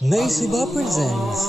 नई सुबह प्रेजेंट्स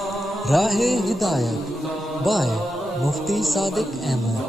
राह हिदायत बाय मुफ्ती सादिक अहमद।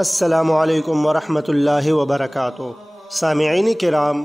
असलकम वरहमतुल्लाहि वबरकातुहू। सामीन कराम,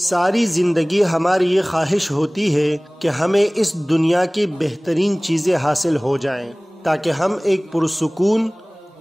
सारी ज़िंदगी हमारी ये ख्वाहिश होती है कि हमें इस दुनिया की बेहतरीन चीज़ें हासिल हो जाएँ, ताकि हम एक पुरसकून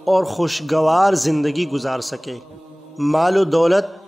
और खुशगवार ज़िंदगी गुजार सकें। माल दौलत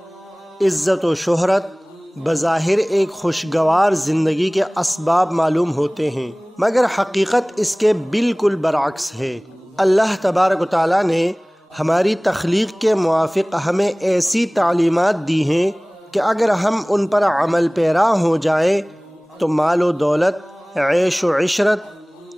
इज़्ज़त व शोहरत बज़ाहिर एक खुशगवार ज़िंदगी के इसबाब मालूम होते हैं। मगर हकीकत इसके बिल्कुल बरक्स है। अल्लाह तबारक ताली ने हमारी तख्लीक के मुआफ़ हमें ऐसी तालीमात दी हैं कि अगर हम उन पर अमल पैरा हो जाए तो माल व दौलत, ऐश व इशरत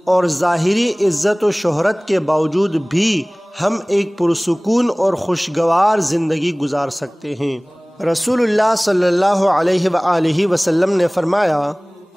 और ज़ाहिरी इज़्ज़त व शहरत के बावजूद भी हम एक पुरसकून और खुशगवार ज़िंदगी गुजार सकते हैं। रसूलुल्लाह सल्लल्लाहु अलैहि वसल्लम ने फरमाया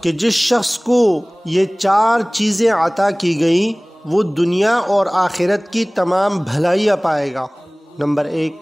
कि जिस शख्स को ये चार चीज़ें अता की गई, वो दुनिया और आखिरत की तमाम भलाइयाँ पाएगा। नंबर एक,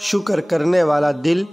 शुक्र करने वाला दिल।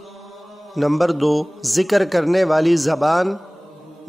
नंबर दो, ज़िक्र करने वाली ज़बान।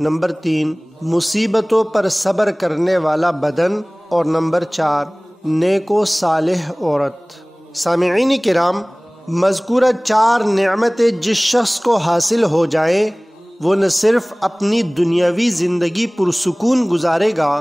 नंबर तीन, मुसीबतों पर सब्र करने वाला बदन। और नंबर चार, नेको सालेह औरत। सामीन कराम मज़कूरा चार नमतें जिस शख्स को हासिल हो जाए, वो न सिर्फ़ अपनी दुनियावी ज़िंदगी पुरसकून गुजारेगा,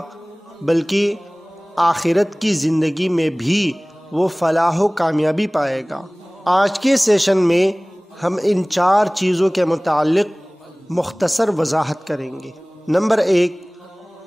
बल्कि आखिरत की ज़िंदगी में भी वो फलाह कामयाबी पाएगा। आज के सेशन में हम इन चार चीज़ों के मुतालिक मुख्तसर वजाहत करेंगे। नंबर एक,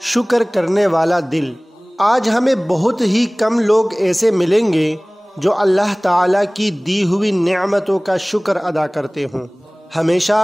शुक्र करने वाला दिल। आज हमें बहुत ही कम लोग ऐसे मिलेंगे जो अल्लाह ताला की दी हुई नेमतों का शुक्र अदा करते हों। हमेशा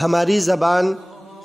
हमारी ज़बान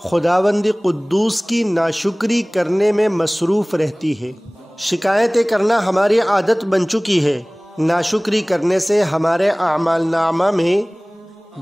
खुदावंदी कुद्दूस की नाशुक्री करने में मसरूफ़ रहती है। शिकायतें करना हमारी आदत बन चुकी है। नाशुक्री करने से हमारे अमाल नामा में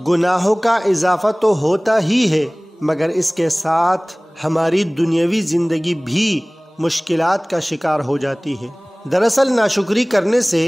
गुनाहों का इजाफ़ा तो होता ही है, मगर इसके साथ हमारी दुनियावी ज़िंदगी भी मुश्किलात का शिकार हो जाती है। दरअसल नाशुक्री करने से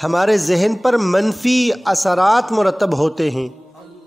हमारे जहन पर मनफी असरात मुरतब होते हैं।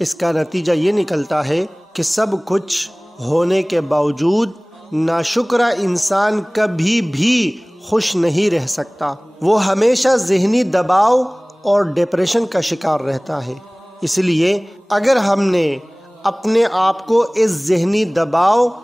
इसका नतीजा ये निकलता है कि सब कुछ होने के बावजूद नाशुक्रा इंसान कभी भी खुश नहीं रह सकता। वो हमेशा जहनी दबाव और डिप्रेशन का शिकार रहता है। इसलिए अगर हमने अपने आप को इस जहनी दबाव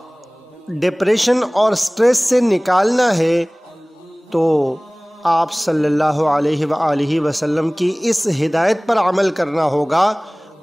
डिप्रेशन और स्ट्रेस से निकालना है तो आप सल्लल्लाहु अलैहि वसल्लम की इस हिदायत पर अमल करना होगा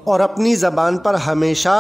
और अपनी ज़बान पर हमेशा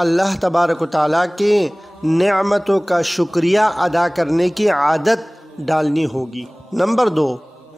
अल्लाह तबारक ताली के नेमतों का शुक्रिया अदा करने की आदत डालनी होगी। नंबर दो,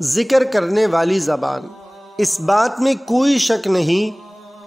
ज़िक्र करने वाली ज़बान। इस बात में कोई शक नहीं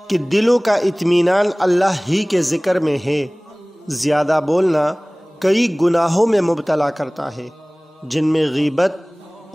कि दिलों का इत्मीनान अल्लाह ही के ज़िक्र में है। ज़्यादा बोलना कई गुनाहों में मुबतला करता है, जिनमें गीबत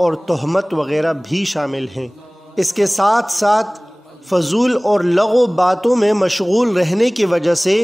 और तहमत वगैरह भी शामिल हैं। इसके साथ साथ फजूल और लगो बातों में मशगूल रहने की वजह से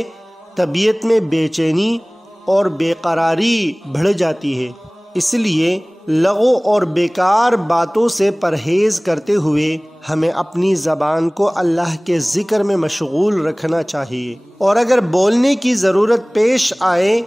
तबीयत में बेचैनी और बेकरारी बढ़ जाती है। इसलिए लगो और बेकार बातों से परहेज़ करते हुए हमें अपनी ज़बान को अल्लाह के ज़िक्र में मशगूल रखना चाहिए। और अगर बोलने की ज़रूरत पेश आए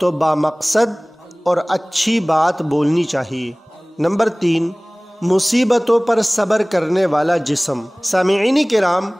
तो बामकसद और अच्छी बात बोलनी चाहिए। नंबर तीन, मुसीबतों पर सब्र करने वाला जिसम। सामीन कराम,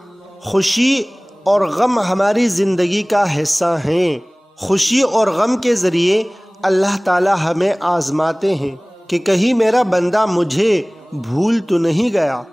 खुशी और गम हमारी ज़िंदगी का हिस्सा हैं। खुशी और गम के ज़रिए अल्लाह ताला हमें आजमाते हैं कि कहीं मेरा बंदा मुझे भूल तो नहीं गया,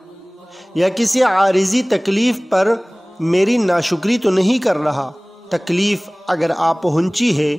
या किसी आरिजी तकलीफ़ पर मेरी नाशुक्री तो नहीं कर रहा। तकलीफ़ अगर आप पहुँची है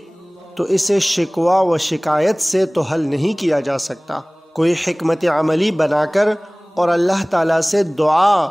तो इसे शिकवा व शिकायत से तो हल नहीं किया जा सकता। कोई हमत अमली बनाकर और अल्लाह ताला से दुआ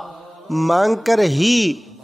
मांग कर ही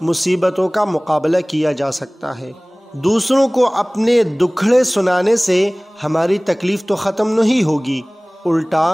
मुसीबतों का मुकाबला किया जा सकता है। दूसरों को अपने दुखड़े सुनाने से हमारी तकलीफ़ तो ख़त्म नहीं होगी। उल्टा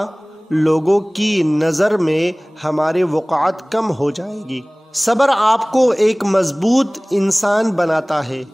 लोगों की नज़र में हमारे वक़ात कम हो जाएगी। सब्र आपको एक मज़बूत इंसान बनाता है।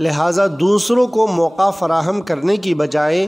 लिहाजा दूसरों को मौका फ़राहम करने की बजाय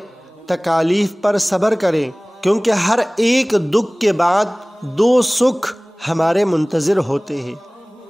तकालीफ़ पर सब्र करें। क्योंकि हर एक दुख के बाद दो सुख हमारे मुंतज़र होते हैं।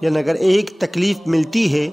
यानी अगर एक तकलीफ़ मिलती है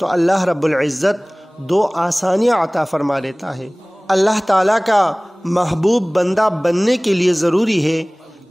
तो अल्लाह रब्बुल इज़्ज़त दो आसानियाँ अता फरमा लेता है। अल्लाह ताला का महबूब बंदा बनने के लिए ज़रूरी है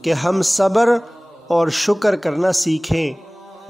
कि हम सब्र और शुक्र करना सीखें।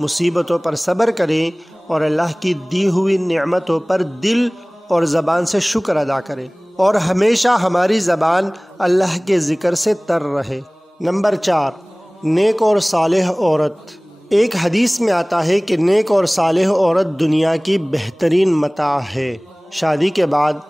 मुसीबतों पर सब्र करें और अल्लाह की दी हुई नेमतों पर दिल और ज़बान से शुक्र अदा करें। और हमेशा हमारी ज़बान अल्लाह के ज़िक्र से तर रहे। नंबर चार, नेक और सालेह औरत। एक हदीस में आता है कि नेक और सालेह औरत दुनिया की बेहतरीन मता है। शादी के बाद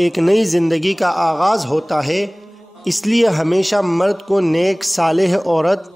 एक नई ज़िंदगी का आगाज़ होता है, इसलिए हमेशा मर्द को नेक सालेह औरत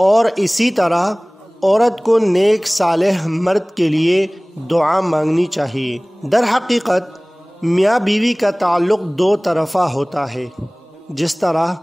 और इसी तरह औरत को नेक सालेह मर्द के लिए दुआ मांगनी चाहिए। दर हकीकत मियाँ बीवी का ताल्लुक़ दो तरफ़ा होता है। जिस तरह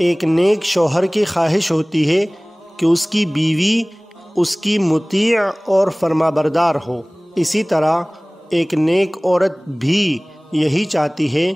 एक नेक शोहर की ख्वाहिश होती है कि उसकी बीवी, उसकी मुती और फरमाबरदार हो। इसी तरह एक नेक औरत भी यही चाहती है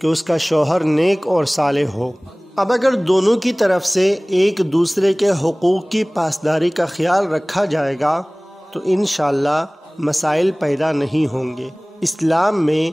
कि उसका शोहर नेक और साले हो। अब अगर दोनों की तरफ़ से एक दूसरे के हकूक़ की पासदारी का ख्याल रखा जाएगा तो इन मसाइल पैदा नहीं होंगे। इस्लाम में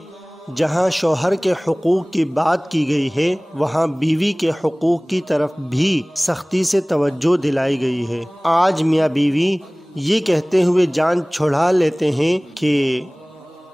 जहाँ शोहर के हकूक़ की बात की गई है, वहाँ बीवी के हकूक़ की तरफ़ भी सख्ती से तवज्जो दिलाई गई है। आज मियाँ बीवी ये कहते हुए जान छुड़ा लेते हैं कि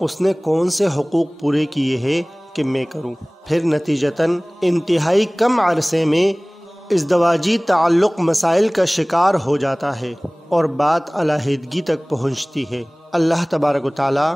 उसने कौन से हकूक़ पूरे किए हैं कि मैं करूँ। फिर नतीजतन इंतहाई कम अरसे में इजदवाजी ताल्लुक़ मसाइल का शिकार हो जाता है और बात अलाहिदगी तक पहुँचती है। अल्लाह तबारक ताली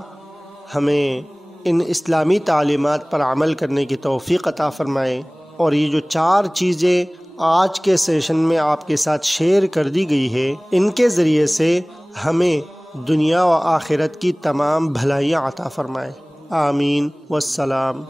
हमें इन इस्लामी तालीमत पर अमल करने की तोफ़ी अता फ़रमाए और ये जो चार चीज़ें आज के सेशन में आपके साथ शेयर कर दी गई है, इनके ज़रिए से हमें दुनिया व आखिरत की तमाम भलाइयाँ अता फ़रमाए। आमीन। वसलाम